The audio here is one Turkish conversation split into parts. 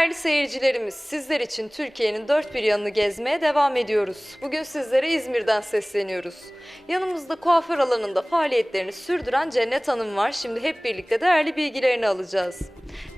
Değerli seyircilerimiz, sizler için Türkiye'nin dört bir yanını gezmeye devam ediyoruz. Bugün sizlere İzmir'den sesleniyoruz. Yanımızda kuaför alanında faaliyetlerini sürdüren Cennet Hanım var. Şimdi hep birlikte değerli bilgilerini alacağız.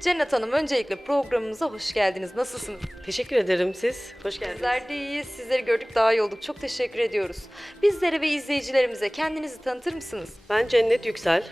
Cennet Hanım öncelikle programımıza hoş geldiniz. Nasılsınız? Teşekkür ederim siz. Hoş geldiniz. Bizler de iyiyiz. Sizleri gördük daha iyi olduk. Çok teşekkür ediyoruz. Bizlere ve izleyicilerimize kendinizi tanıtır mısınız? Ben Cennet Yüksel.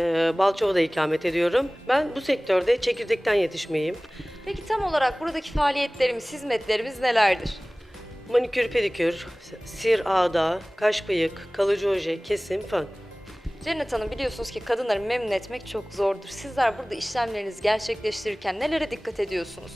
Ee, Balçova'da ikamet ediyorum. Ben bu sektörde çekirdekten yetişmeyim. Peki tam olarak buradaki faaliyetlerimiz, hizmetlerimiz nelerdir? Manikür, pedikür, sir ağda, kaş bıyık, kalıcı oje, kesim, fön. Cennet Hanım biliyorsunuz ki kadınları memnun etmek çok zordur. Sizler burada işlemlerinizi gerçekleştirirken nelere dikkat ediyorsunuz?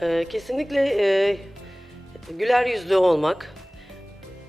Ee, kesinlikle e, güler yüzlü olmak.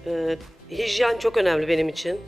Ee, hijyen çok önemli benim için.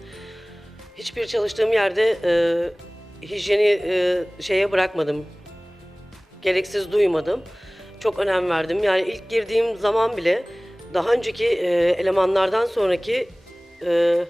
Hiçbir çalıştığım yerde e, hijyeni e, şeye bırakmadım. Gereksiz duymadım. Çok önem verdim. Yani ilk girdiğim zaman bile daha önceki e, elemanlardan sonraki e,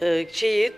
e, şeyi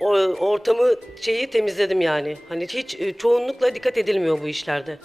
o, ortamı şeyi temizledim yani. Hani hiç e, çoğunlukla dikkat edilmiyor bu işlerde.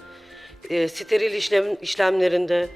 E, steril işlem işlemlerinde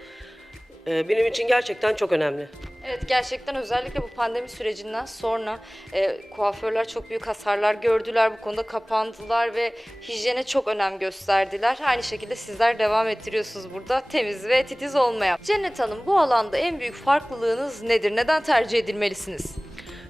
e, benim için gerçekten çok önemli. Evet gerçekten özellikle bu pandemi sürecinden sonra e, kuaförler çok büyük hasarlar gördüler. Bu konuda kapandılar ve hijyene çok önem gösterdiler. Aynı şekilde sizler devam ettiriyorsunuz burada temiz ve titiz olmaya. Cennet Hanım bu alanda en büyük farklılığınız nedir? Neden tercih edilmelisiniz?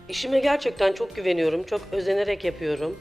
İşime gerçekten çok güveniyorum. Çok özenerek yapıyorum.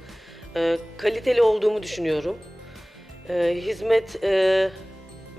E, kaliteli olduğumu düşünüyorum. E, hizmet e,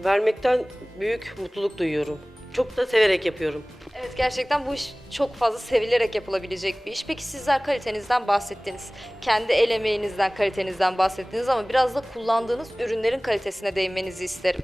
vermekten büyük mutluluk duyuyorum. Çok da severek yapıyorum. Evet gerçekten bu iş çok fazla sevilerek yapılabilecek bir iş. Peki sizler kalitenizden bahsettiniz. Kendi el emeğinizden, kalitenizden bahsettiniz ama biraz da kullandığınız ürünlerin kalitesine değinmenizi isterim.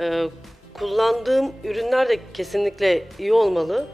Ee, kullandığım ürünler de kesinlikle iyi olmalı.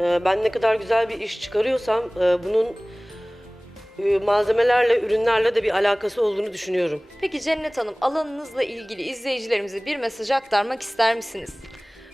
Ee, ben ne kadar güzel bir iş çıkarıyorsam e, bunun e, malzemelerle, ürünlerle de bir alakası olduğunu düşünüyorum. Peki Cennet Hanım alanınızla ilgili izleyicilerimize bir mesaj aktarmak ister misiniz?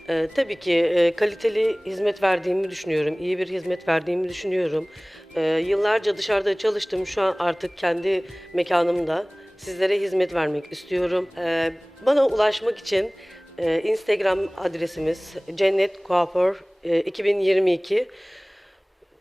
Ee, tabii ki e, kaliteli hizmet verdiğimi düşünüyorum, iyi bir hizmet verdiğimi düşünüyorum. Ee, yıllarca dışarıda çalıştım, şu an artık kendi mekanımda sizlere hizmet vermek istiyorum. Ee, bana ulaşmak için e, Instagram adresimiz Cennet Kuaför e, 2022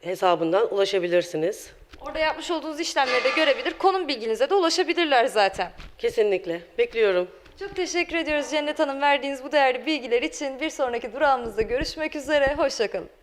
hesabından ulaşabilirsiniz. Orada yapmış olduğunuz işlemleri de görebilir, konum bilginize de ulaşabilirler zaten. Kesinlikle bekliyorum. Çok teşekkür ediyoruz Cennet Hanım verdiğiniz bu değerli bilgiler için. Bir sonraki durağımızda görüşmek üzere, hoşçakalın.